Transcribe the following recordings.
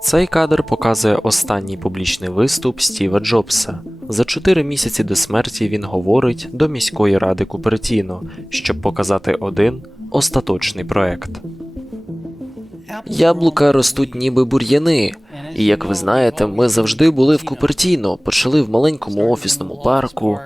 Цей кадр показує останній публічний виступ Стіва Джобса. За чотири місяці до смерті він говорить до міської ради Купертіно, щоб показати один остаточний проект. Яблука ростуть ніби бур'яни. І як ви знаєте, ми завжди були в Купертіно, почали в маленькому офісному парку,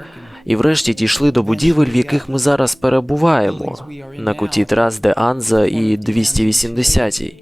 і врешті дійшли до будівель, в яких ми зараз перебуваємо, на куті трас де Анза і 280.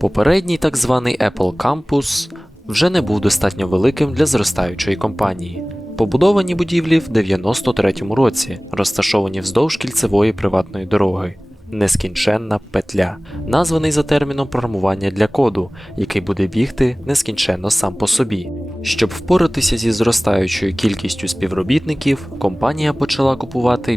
Попередній так званий Apple Campus вже не був достатньо великим для зростаючої компанії. Побудовані будівлі в 93-му році, розташовані вздовж кільцевої приватної дороги. Нескінченна петля, названий за терміном програмування для коду, який буде бігти нескінченно сам по собі. Щоб впоратися зі зростаючою кількістю співробітників, компанія почала купувати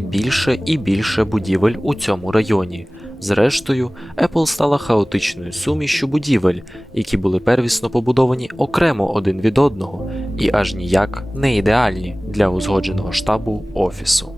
більше і більше будівель у цьому районі. Зрештою, Apple стала хаотичною сумішю будівель, які були первісно побудовані окремо один від одного і аж ніяк не ідеальні для узгодженого штабу офісу.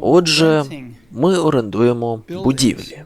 Отже, ми орендуємо будівлі.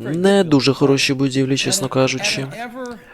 Не дуже хороші будівлі, чесно кажучи,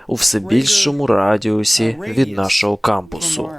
у все більшому радіусі від нашого кампусу.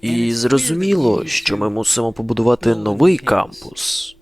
І зрозуміло, що ми мусимо побудувати новий кампус.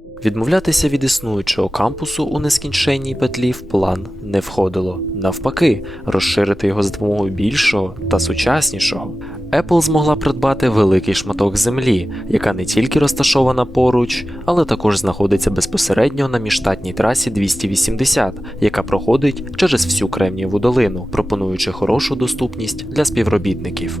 Відмовлятися від існуючого кампусу у нескінченній петлі в план не входило. Навпаки, розширити його з допомогою більшого та сучаснішого. Apple змогла придбати великий шматок землі, яка не тільки розташована поруч, але також знаходиться безпосередньо на міжштатній трасі 280, яка проходить через всю Кремнієву долину, пропонуючи хорошу доступність для співробітників.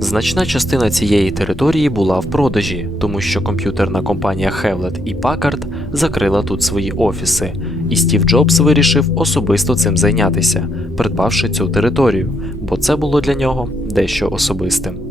Значна частина цієї території була в продажі, тому що комп'ютерна компанія Hewlett і Packard закрила тут свої офіси, і Стів Джобс вирішив особисто цим зайнятися, придбавши цю територію, бо це було для нього дещо особистим.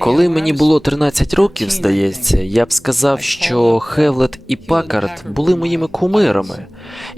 Коли мені було 13 років, здається, я б сказав, що Хевлет і Пакард були моїми кумирами.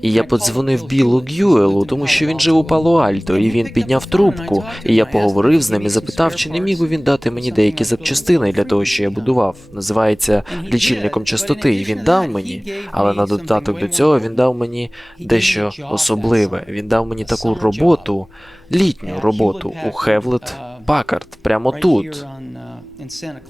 І я подзвонив Білу Гюелу, тому що він жив у Пало-Альто, і він підняв трубку, і я поговорив з ним і запитав, чи не міг би він дати мені деякі запчастини для того, що я будував. Називається лічильником частоти, і він дав мені. Але на додаток до цього він дав мені дещо особливе. Він дав мені таку роботу, літню роботу у Хевлет Пакард, прямо тут.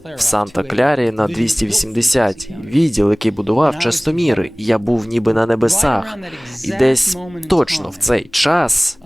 В Санта-Клярі на 280 відділ, який будував частоміри. Я був ніби на небесах, і десь точно в цей час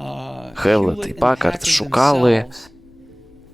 Хевлет і Пакард шукали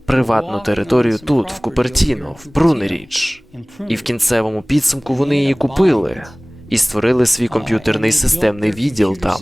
приватну територію тут, в Купертіно, в Брунеріч. І в кінцевому підсумку вони її купили і створили свій комп'ютерний системний відділ там.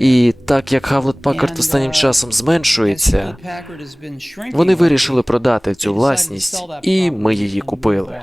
І так як Хавлет Пакард останнім часом зменшується, вони вирішили продати цю власність, і ми її купили.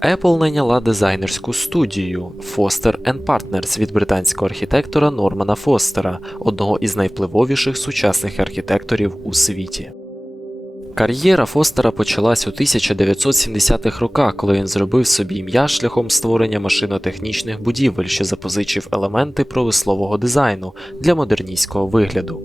Apple найняла дизайнерську студію Foster Partners від британського архітектора Нормана Фостера, одного із найвпливовіших сучасних архітекторів у світі. Кар'єра Фостера почалась у 1970-х роках, коли він зробив собі ім'я шляхом створення машинотехнічних будівель, що запозичив елементи промислового дизайну для модерністського вигляду.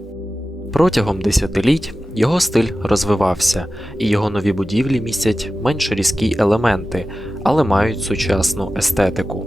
Протягом десятиліть його стиль розвивався, і його нові будівлі містять менш різкі елементи, але мають сучасну естетику.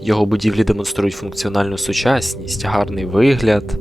Його будівлі демонструють функціональну сучасність, гарний вигляд,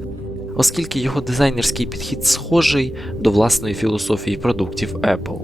оскільки його дизайнерський підхід схожий до власної філософії продуктів Apple.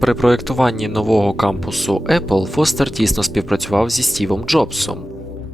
При проєктуванні нового кампусу Apple Фостер тісно співпрацював зі Стівом Джобсом,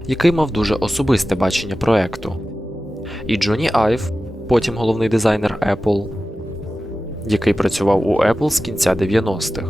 який мав дуже особисте бачення проекту. І Джонні Айв, потім головний дизайнер Apple, який працював у Apple з кінця 90-х,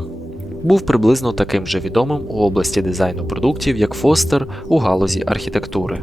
був приблизно таким же відомим у області дизайну продуктів, як Фостер у галузі архітектури.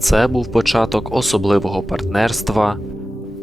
Це був початок особливого партнерства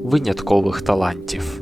виняткових талантів.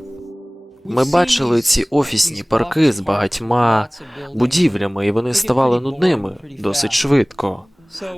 Ми бачили ці офісні парки з багатьма будівлями, і вони ставали нудними досить швидко.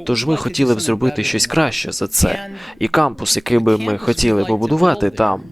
Тож ми хотіли б зробити щось краще за це, і кампус, який би ми хотіли побудувати там.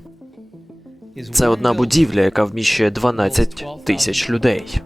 Це одна будівля, яка вміщує 12 тисяч людей.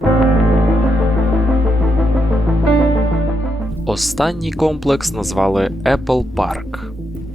Останній комплекс назвали Apple Park,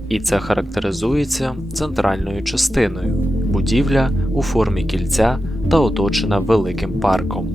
і це характеризується центральною частиною будівля у формі кільця та оточена великим парком.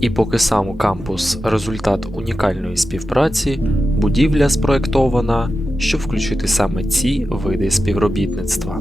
І поки сам кампус результат унікальної співпраці, будівля спроектована, щоб включити саме ці види співробітництва.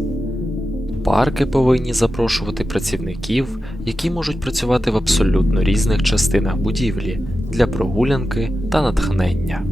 Парки повинні запрошувати працівників, які можуть працювати в абсолютно різних частинах будівлі для прогулянки та натхнення.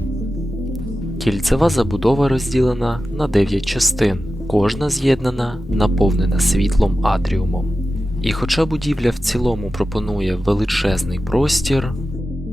Кільцева забудова розділена на 9 частин, кожна з'єднана, наповнена світлом атріумом. І хоча будівля в цілому пропонує величезний простір,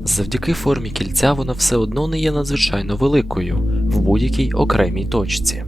завдяки формі кільця вона все одно не є надзвичайно великою в будь-якій окремій точці.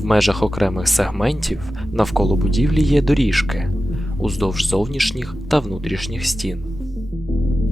В межах окремих сегментів навколо будівлі є доріжки уздовж зовнішніх та внутрішніх стін.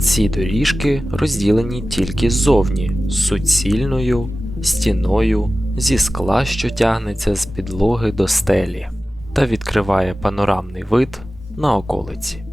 Ці доріжки розділені тільки ззовні суцільною стіною зі скла, що тягнеться з підлоги до стелі, та відкриває панорамний вид на околиці.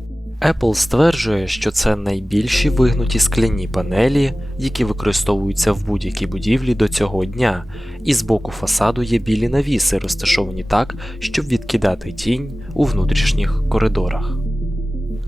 Apple стверджує, що це найбільші вигнуті скляні панелі, які використовуються в будь-якій будівлі до цього дня, і з боку фасаду є білі навіси, розташовані так, щоб відкидати тінь у внутрішніх коридорах.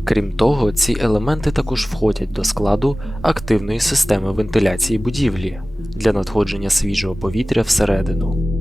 Крім того, ці елементи також входять до складу активної системи вентиляції будівлі для надходження свіжого повітря всередину.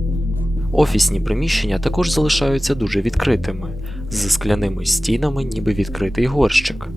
Офісні приміщення також залишаються дуже відкритими, з скляними стінами, ніби відкритий горщик.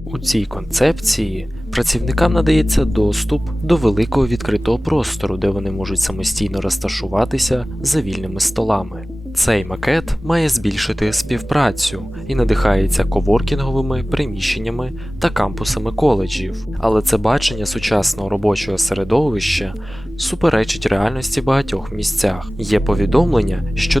У цій концепції працівникам надається доступ до великого відкритого простору, де вони можуть самостійно розташуватися за вільними столами. Цей макет має збільшити співпрацю і надихається коворкінговими приміщеннями та кампусами коледжів, але це бачення сучасного робочого середовища суперечить реальності в багатьох місцях. Є повідомлення, що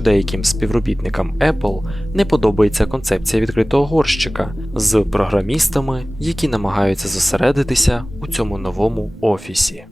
деяким співробітникам Apple не подобається концепція відкритого горщика з програмістами, які намагаються зосередитися у цьому новому офісі.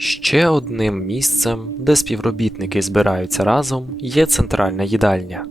Ще одним місцем, де співробітники збираються разом, є центральна їдальня.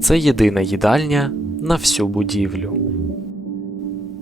Це єдина їдальня на всю будівлю.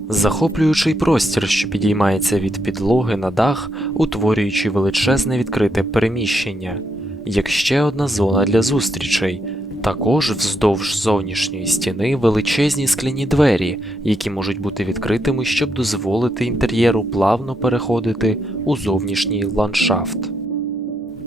Захоплюючий простір, що підіймається від підлоги на дах, утворюючи величезне відкрите переміщення, як ще одна зона для зустрічей, також вздовж зовнішньої стіни величезні скляні двері, які можуть бути відкритими, щоб дозволити інтер'єру плавно переходити у зовнішній ландшафт.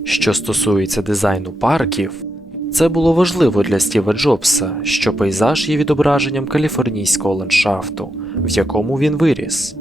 Що стосується дизайну парків, це було важливо для Стіва Джобса, що пейзаж є відображенням каліфорнійського ландшафту, в якому він виріс.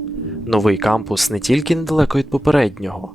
Новий кампус не тільки недалеко від попереднього,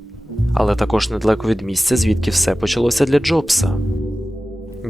але також недалеко від місця, звідки все почалося для Джобса.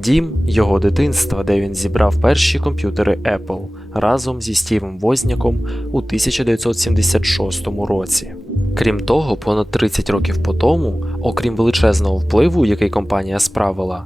Дім його дитинства, де він зібрав перші комп'ютери Apple разом зі Стівом Возняком у 1976 році. Крім того, понад 30 років по тому, окрім величезного впливу, який компанія справила,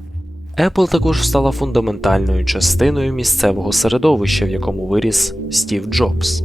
Apple також стала фундаментальною частиною місцевого середовища, в якому виріс Стів Джобс.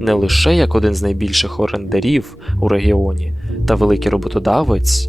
Не лише як один з найбільших орендарів у регіоні та великий роботодавець,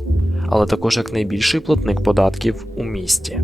але також як найбільший платник податків у місті.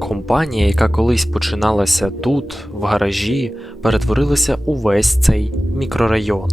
Компанія, яка колись починалася тут, в гаражі, перетворилася у весь цей мікрорайон.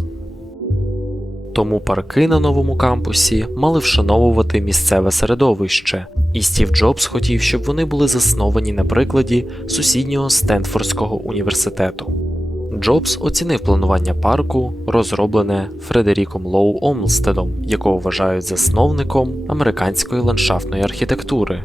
Тому парки на новому кампусі мали вшановувати місцеве середовище, і Стів Джобс хотів, щоб вони були засновані на прикладі сусіднього Стенфордського університету. Джобс оцінив планування парку, розроблене Фредеріком Лоу Омлстедом, якого вважають засновником американської ландшафтної архітектури.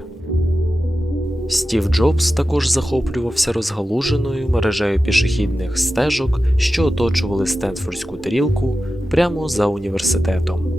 Стів Джобс також захоплювався розгалуженою мережею пішохідних стежок, що оточували Стенфордську тарілку прямо за університетом.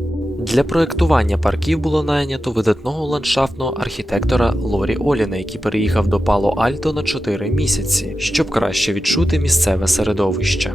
Для проектування парків було найнято видатного ландшафтного архітектора Лорі Оліна, який переїхав до Пало Альто на 4 місяці, щоб краще відчути місцеве середовище.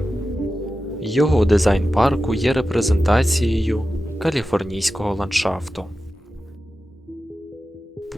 Його дизайн парку є репрезентацією каліфорнійського ландшафту.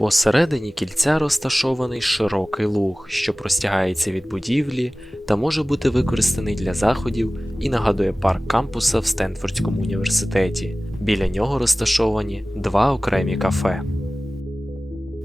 Посередині кільця розташований широкий луг, що простягається від будівлі та може бути використаний для заходів і нагадує парк кампуса в Стенфордському університеті. Біля нього розташовані два окремі кафе.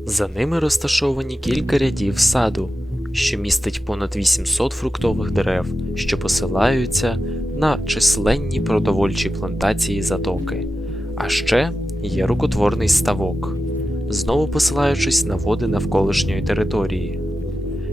За ними розташовані кілька рядів саду, що містить понад 800 фруктових дерев, що посилаються на численні продовольчі плантації затоки. А ще є рукотворний ставок, знову посилаючись на води навколишньої території,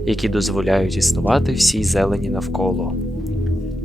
які дозволяють існувати всій зелені навколо.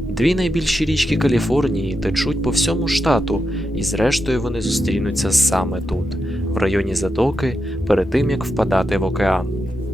Дві найбільші річки Каліфорнії течуть по всьому штату, і зрештою вони зустрінуться саме тут, в районі затоки, перед тим як впадати в океан.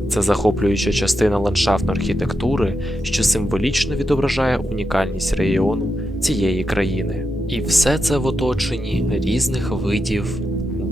Це захоплююча частина ландшафтної архітектури, що символічно відображає унікальність регіону цієї країни. І все це в оточенні різних видів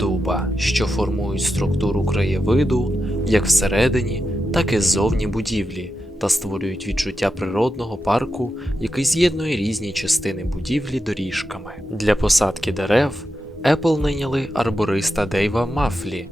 дуба, що формують структуру краєвиду як всередині, так і ззовні будівлі, та створюють відчуття природного парку, який з'єднує різні частини будівлі доріжками. Для посадки дерев Apple найняли арбориста Дейва Мафлі,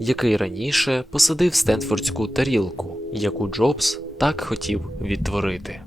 який раніше посадив Стенфордську тарілку, яку Джобс так хотів відтворити.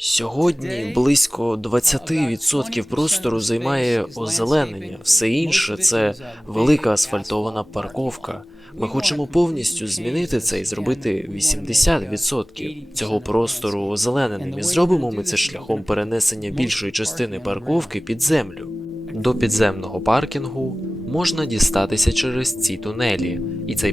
Сьогодні близько 20% простору займає озеленення, все інше це велика асфальтована парковка. Ми хочемо повністю змінити це і зробити 80% цього простору озелененим. І зробимо ми це шляхом перенесення більшої частини парковки під землю. До підземного паркінгу можна дістатися через ці тунелі, і цей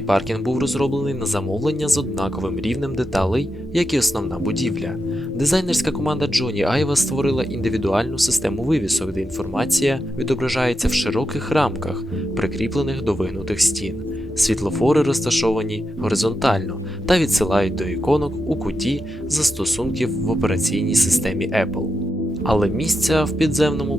паркінг був розроблений на замовлення з однаковим рівнем деталей, як і основна будівля. Дизайнерська команда Джоні Айва створила індивідуальну систему вивісок, де інформація відображається в широких рамках, прикріплених до вигнутих стін. Світлофори розташовані горизонтально та відсилають до іконок у куті застосунків в операційній системі Apple. Але місця в підземному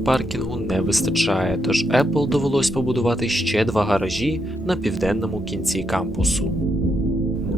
паркінгу не вистачає, тож Apple довелось побудувати ще два гаражі на південному кінці кампусу.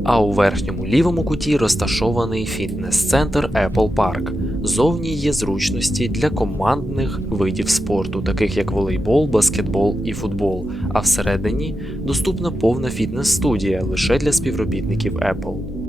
А у верхньому лівому куті розташований фітнес-центр Apple Park. Зовні є зручності для командних видів спорту, таких як волейбол, баскетбол і футбол, а всередині доступна повна фітнес-студія лише для співробітників Apple.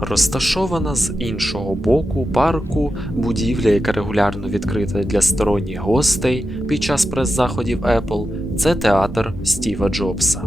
Розташована з іншого боку парку будівля, яка регулярно відкрита для сторонніх гостей під час прес-заходів Apple, це театр Стіва Джобса.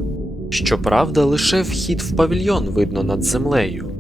Щоправда, лише вхід в павільйон видно над землею,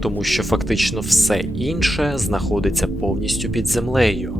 тому що фактично все інше знаходиться повністю під землею.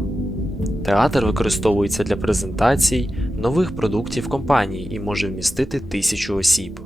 Театр використовується для презентацій нових продуктів компанії і може вмістити тисячу осіб.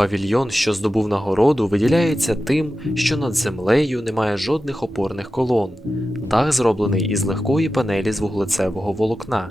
Павільйон, що здобув нагороду, виділяється тим, що над землею немає жодних опорних колон, дах зроблений із легкої панелі з вуглецевого волокна,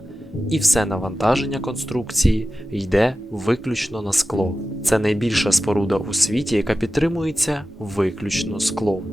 і все навантаження конструкції йде виключно на скло. Це найбільша споруда у світі, яка підтримується виключно склом.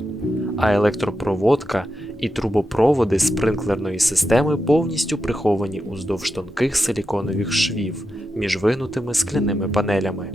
А електропроводка і трубопроводи спринклерної системи повністю приховані уздовж тонких силіконових швів між вигнутими скляними панелями.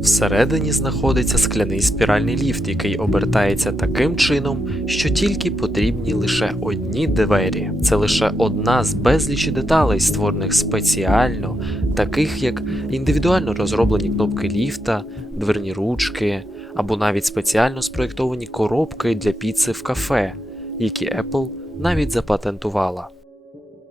Всередині знаходиться скляний спіральний ліфт, який обертається таким чином, що тільки потрібні лише одні двері. Це лише одна з безлічі деталей, створених спеціально, таких як індивідуально розроблені кнопки ліфта, дверні ручки або навіть спеціально спроєктовані коробки для піци в кафе, які Apple навіть запатентувала.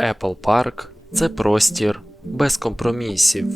Apple Park це простір без компромісів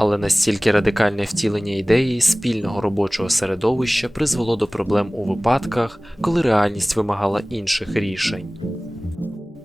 але настільки радикальне втілення ідеї спільного робочого середовища призвело до проблем у випадках, коли реальність вимагала інших рішень.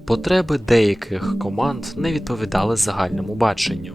Потреби деяких команд не відповідали загальному баченню.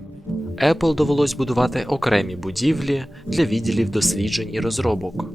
Apple довелось будувати окремі будівлі для відділів досліджень і розробок.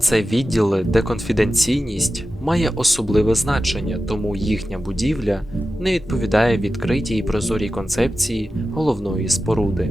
Це відділи, де конфіденційність має особливе значення, тому їхня будівля не відповідає відкритій і прозорій концепції головної споруди.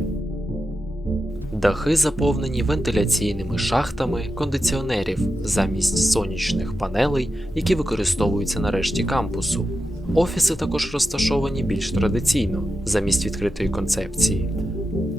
Дахи заповнені вентиляційними шахтами кондиціонерів замість сонячних панелей, які використовуються на решті кампусу. Офіси також розташовані більш традиційно, замість відкритої концепції,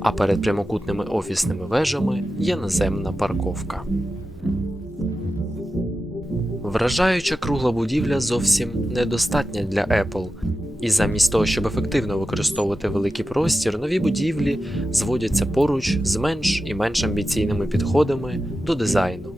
а перед прямокутними офісними вежами є наземна парковка. Вражаюча кругла будівля зовсім недостатня для Apple, і замість того, щоб ефективно використовувати великий простір, нові будівлі зводяться поруч з менш і менш амбіційними підходами до дизайну.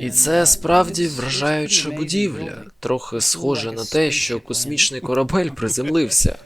І це справді вражаюча будівля, трохи схоже на те, що космічний корабель приземлився.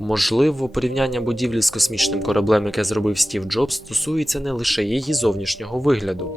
Можливо, порівняння будівлі з космічним кораблем, яке зробив Стів Джобс, стосується не лише її зовнішнього вигляду.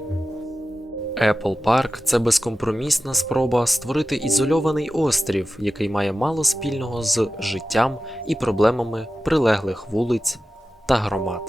Apple Park це безкомпромісна спроба створити ізольований острів, який має мало спільного з життям і проблемами прилеглих вулиць та громад.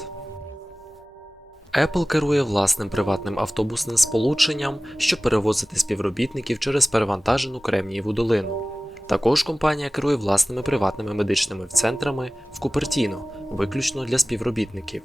Apple керує власним приватним автобусним сполученням, щоб перевозити співробітників через перевантажену Кремнієву долину. Також компанія керує власними приватними медичними центрами в Купертіно, виключно для співробітників.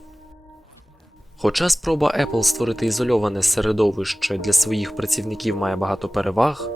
Хоча спроба Apple створити ізольоване середовище для своїх працівників має багато переваг,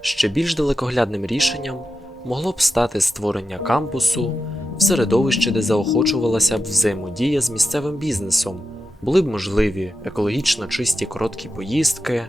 ще більш далекоглядним рішенням могло б стати створення кампусу в середовищі, де заохочувалася б взаємодія з місцевим бізнесом, були б можливі екологічно чисті короткі поїздки,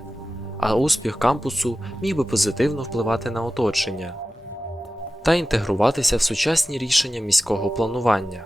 а успіх кампусу міг би позитивно впливати на оточення та інтегруватися в сучасні рішення міського планування.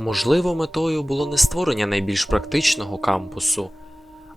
Можливо, метою було не створення найбільш практичного кампусу,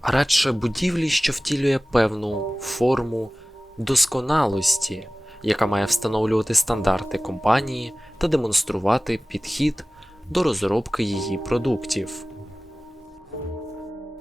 а радше будівлі, що втілює певну форму досконалості, яка має встановлювати стандарти компанії та демонструвати підхід до розробки її продуктів.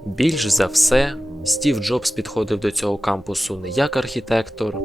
Більш за все, Стів Джобс підходив до цього кампусу не як архітектор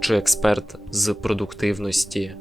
чи експерт з продуктивності,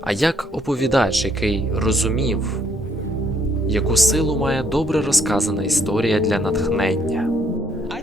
а як оповідач, який розумів, яку силу має добре розказана історія для натхнення.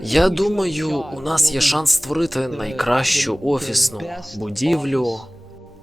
Я думаю, у нас є шанс створити найкращу офісну будівлю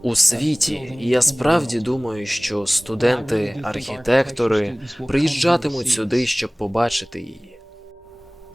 у світі. І я справді думаю, що студенти, архітектори приїжджатимуть сюди, щоб побачити її.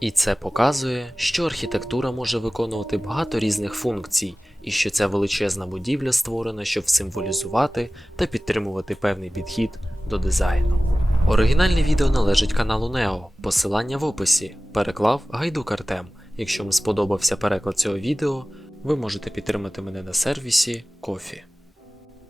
І це показує, що архітектура може виконувати багато різних функцій, і що ця величезна будівля створена, щоб символізувати та підтримувати певний підхід до дизайну. Оригінальне відео належить каналу Нео, посилання в описі. Переклав Гайдук Артем. Якщо вам сподобався переклад цього відео, ви можете підтримати мене на сервісі Кофі.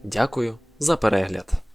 Дякую за перегляд!